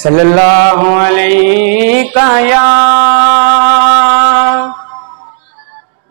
सल्लल्लाहु अलैका या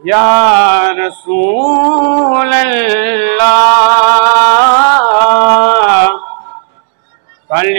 या रसूल अल्लाह कर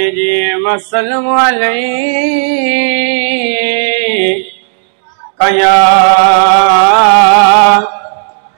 कया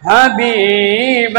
हबीब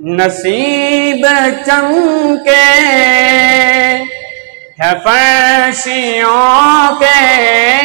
नसीब चमके, है फर्शियों के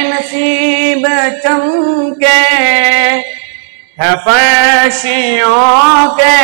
नसीब चमके, है फर्शियों के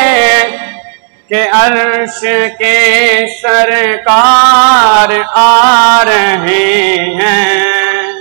के अर्श के सरकार आ रहे हैं।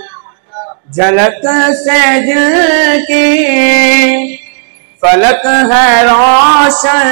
झलक से की फलक है रोशन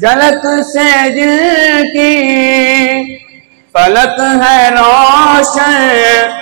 झलक से की फलक है रोशन,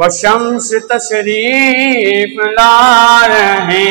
वो शम्स तशरीफ़ ला रहे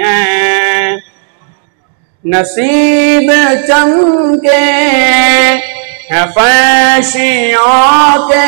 हैं। नसीब चमके है फैशियों के,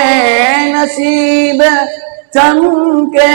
नसीब चमके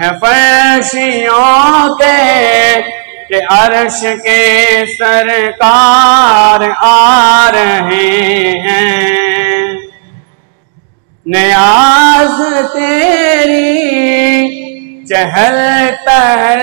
है फैशियों के के अर्श के सरकार आ रहे हैं। नयाज तेरी चहल पहल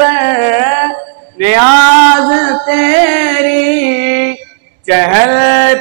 पर, नियाज तेरी चहल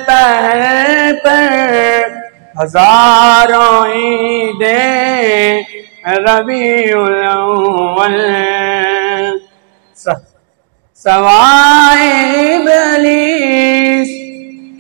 पहल पर, हज़ारों ईदे रबी उल सवाए बलीस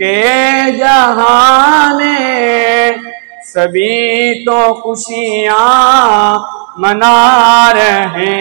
के जहाँ में सभी तो खुशियाँ मना रहे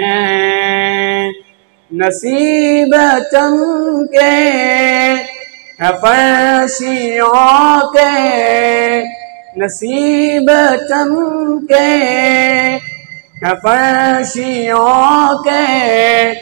हैं। नसीब चमके फर्शियों के नसीब चमके फर्शियों के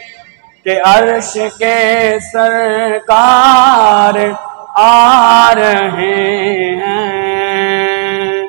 के अर्श के सरकार आ रहे हैं।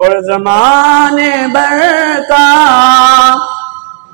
और जमाने भर का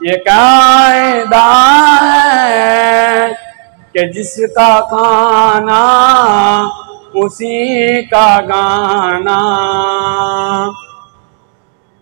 ये कायदा है कि जिसका खाना उसी का गाना।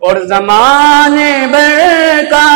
और जमाने भर का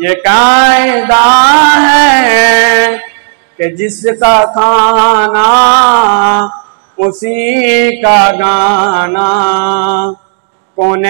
ये कायदा है कि जिसका खाना उसी का गाना। कौन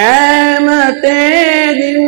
दिन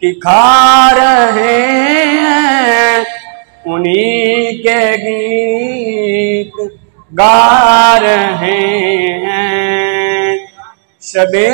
की खा रहे उन्हीं के गीत गा रहे हैं। शबे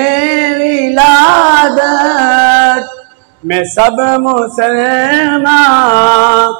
विलादत में सब मुसलमान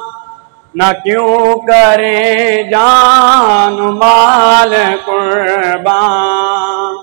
न क्यों करे जान माल कुर्बान।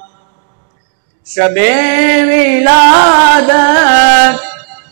शबे विलादत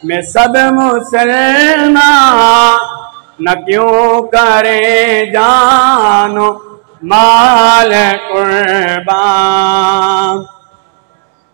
में सब मुसलमान न क्यों करे जानो माल कुर्बान।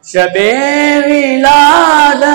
शबे विलादत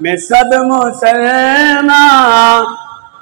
में सब मुसलमान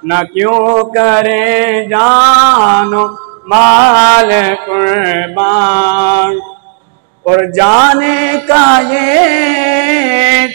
न क्यों करे जानो माल कुर्बान। और जाने का ये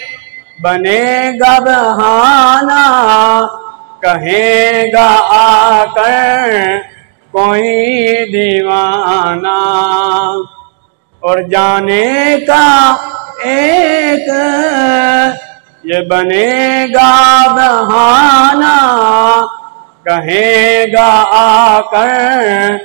बनेगा बहाना कहेगा आकर कोई दीवाना। और जाने का एक ये बनेगा बहाना। कहेगा आकर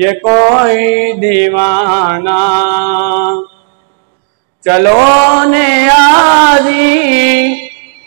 ये कोई दीवाना। चलो ने आजी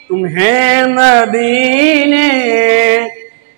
तुम्हें मदीने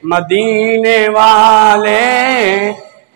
मदीने वाले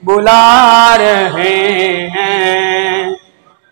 बुला रहे हैं।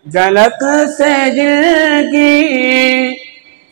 झलक से जिनकी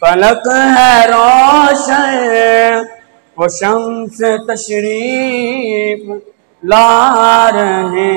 फलक है रोशन, वो शम्स तशरीफ़ ला रहे